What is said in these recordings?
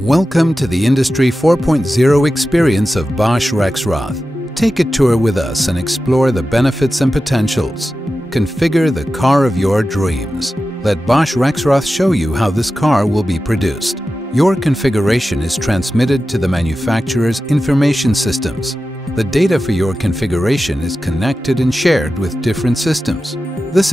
Welcome to the Industry 4.0 experience of Bosch Rexroth. Take a tour with us and explore the benefits and potentials. Configure the car of your dreams. Let Bosch Rexroth show you how this car will be produced. Your configuration is transmitted to the manufacturer's information systems. The data for your configuration is connected and shared with different systems. This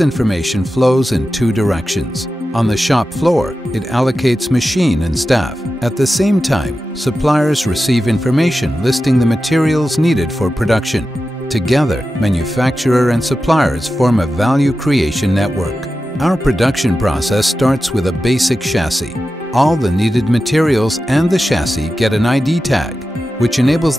information flows in two directions. On the shop floor, it allocates machine and staff. At the same time, suppliers receive information listing the materials needed for production. Together, manufacturer and suppliers form a value creation network. Our production process starts with a basic chassis. All the needed materials and the chassis get an ID tag, which enables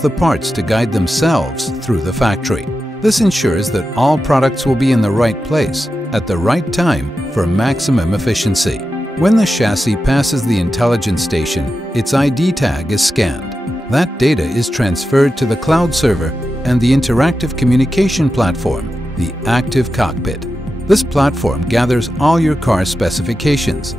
the parts to guide themselves through the factory. This ensures that all products will be in the right place at the right time for maximum efficiency. When the chassis passes the intelligence station, its ID tag is scanned. That data is transferred to the cloud server and the interactive communication platform, the Active Cockpit. This platform gathers all your car's specifications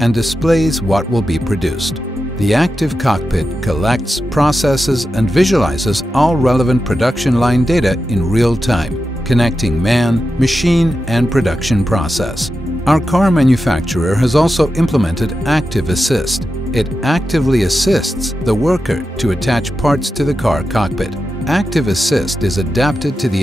and displays what will be produced. The Active Cockpit collects, processes, and visualizes all relevant production line data in real time connecting man, machine, and production process. Our car manufacturer has also implemented Active Assist. It actively assists the worker to attach parts to the car cockpit. Active Assist is adapted to the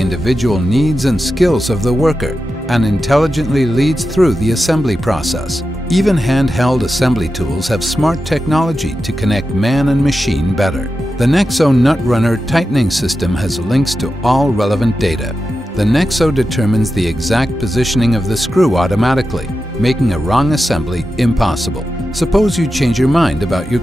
individual needs and skills of the worker and intelligently leads through the assembly process. Even handheld assembly tools have smart technology to connect man and machine better. The Nexo Nutrunner tightening system has links to all relevant data the Nexo determines the exact positioning of the screw automatically, making a wrong assembly impossible. Suppose you change your mind about your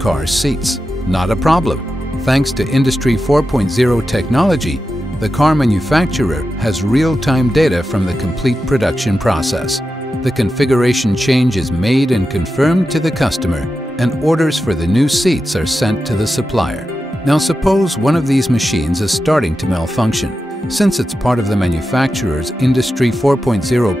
car's seats. Not a problem. Thanks to Industry 4.0 technology, the car manufacturer has real-time data from the complete production process. The configuration change is made and confirmed to the customer, and orders for the new seats are sent to the supplier. Now suppose one of these machines is starting to malfunction. Since it's part of the manufacturer's Industry 4.0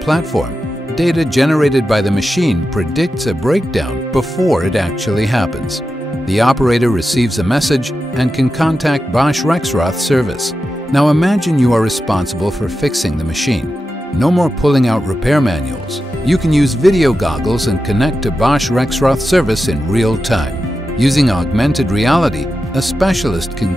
platform, data generated by the machine predicts a breakdown before it actually happens. The operator receives a message and can contact Bosch Rexroth service. Now imagine you are responsible for fixing the machine. No more pulling out repair manuals. You can use video goggles and connect to Bosch Rexroth service in real time. Using augmented reality, a specialist can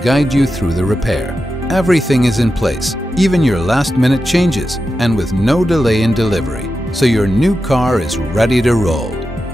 guide you through the repair. Everything is in place, even your last minute changes, and with no delay in delivery, so your new car is ready to roll.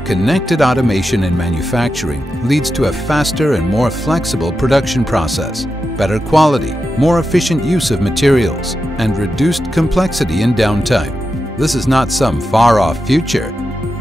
Connected automation in manufacturing leads to a faster and more flexible production process, better quality, more efficient use of materials, and reduced complexity and downtime. This is not some far-off future,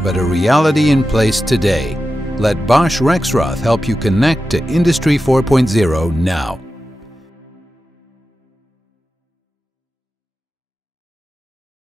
but a reality in place today. Let Bosch Rexroth help you connect to Industry 4.0 now.